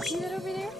See that over there?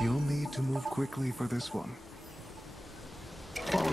You'll need to move quickly for this one.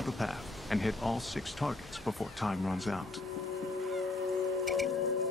The path and hit all six targets before time runs out.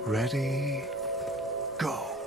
Ready, go.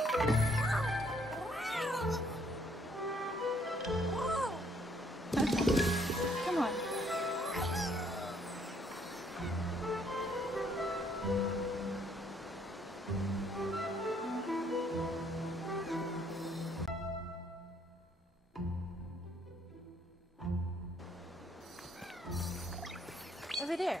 Over there.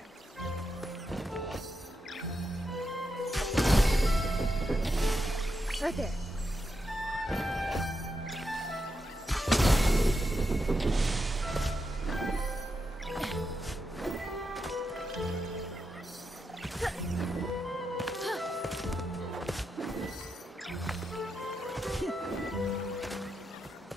Right there.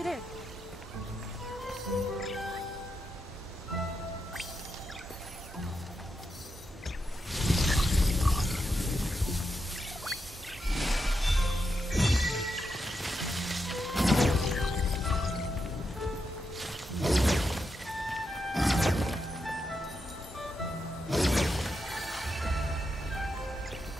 over there.